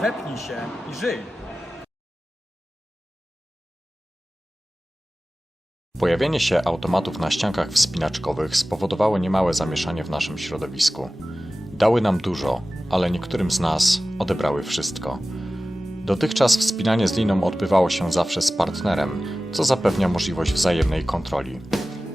Wepnij się i żyj. Pojawienie się automatów na ściankach wspinaczkowych spowodowało niemałe zamieszanie w naszym środowisku. Dały nam dużo, ale niektórym z nas odebrały wszystko. Dotychczas wspinanie z liną odbywało się zawsze z partnerem, co zapewnia możliwość wzajemnej kontroli.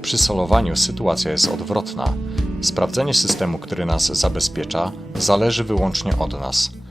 Przy solowaniu sytuacja jest odwrotna. Sprawdzenie systemu, który nas zabezpiecza, zależy wyłącznie od nas.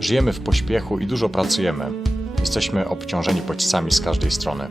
Żyjemy w pośpiechu i dużo pracujemy. Jesteśmy obciążeni bodźcami z każdej strony.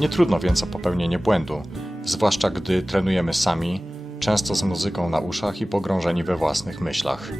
Nie trudno więc o popełnienie błędu, zwłaszcza gdy trenujemy sami, często z muzyką na uszach i pogrążeni we własnych myślach.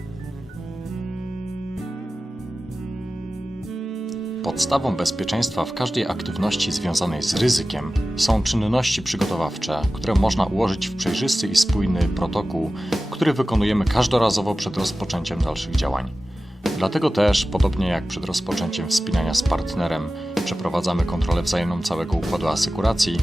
Podstawą bezpieczeństwa w każdej aktywności związanej z ryzykiem są czynności przygotowawcze, które można ułożyć w przejrzysty i spójny protokół, który wykonujemy każdorazowo przed rozpoczęciem dalszych działań. Dlatego też, podobnie jak przed rozpoczęciem wspinania z partnerem, przeprowadzamy kontrolę wzajemną całego układu asykuracji,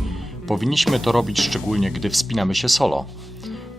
powinniśmy to robić szczególnie, gdy wspinamy się solo.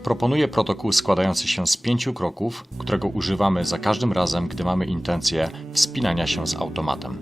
Proponuję protokół składający się z pięciu kroków, którego używamy za każdym razem, gdy mamy intencję wspinania się z automatem.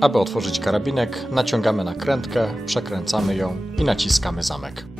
Aby otworzyć karabinek, naciągamy nakrętkę, przekręcamy ją i naciskamy zamek.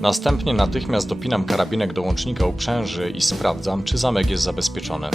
Następnie natychmiast dopinam karabinek do łącznika uprzęży i sprawdzam, czy zamek jest zabezpieczony.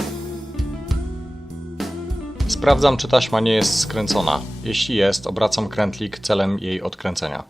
Sprawdzam, czy taśma nie jest skręcona. Jeśli jest, obracam krętlik celem jej odkręcenia.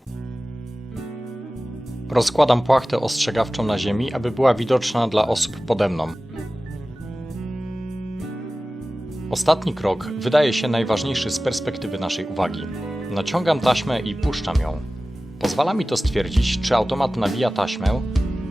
Rozkładam płachtę ostrzegawczą na ziemi, aby była widoczna dla osób pode mną. Ostatni krok wydaje się najważniejszy z perspektywy naszej uwagi. Naciągam taśmę i puszczam ją. Pozwala mi to stwierdzić, czy automat nawija taśmę,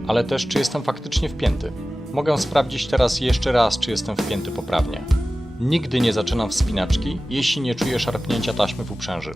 ale też czy jestem faktycznie wpięty. Mogę sprawdzić teraz jeszcze raz, czy jestem wpięty poprawnie. Nigdy nie zaczynam wspinaczki, jeśli nie czuję szarpnięcia taśmy w uprzęży.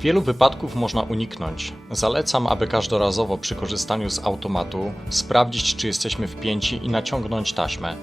Wielu wypadków można uniknąć. Zalecam, aby każdorazowo przy korzystaniu z automatu sprawdzić, czy jesteśmy wpięci i naciągnąć taśmę,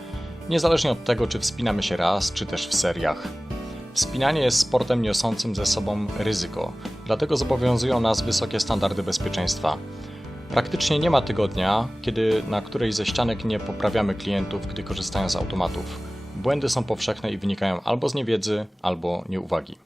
niezależnie od tego, czy wspinamy się raz, czy też w seriach. Wspinanie jest sportem niosącym ze sobą ryzyko, dlatego zobowiązują nas wysokie standardy bezpieczeństwa. Praktycznie nie ma tygodnia, kiedy na którejś ze ścianek nie poprawiamy klientów, gdy korzystają z automatów. Błędy są powszechne i wynikają albo z niewiedzy, albo nieuwagi.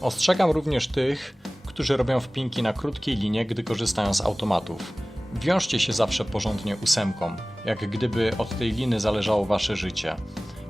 Ostrzegam również tych, którzy robią wpinki na krótkiej linie, gdy korzystają z automatów. Wiążcie się zawsze porządnie ósemką, jak gdyby od tej liny zależało wasze życie.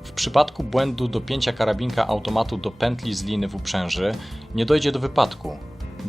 W przypadku błędu dopięcia karabinka automatu do pętli z liny w uprzęży nie dojdzie do wypadku.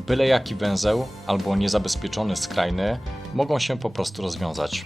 Byle jaki węzeł albo niezabezpieczony skrajny mogą się po prostu rozwiązać.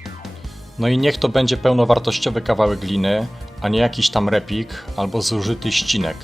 No i niech to będzie pełnowartościowy kawałek gliny, a nie jakiś tam repik albo zużyty ścinek.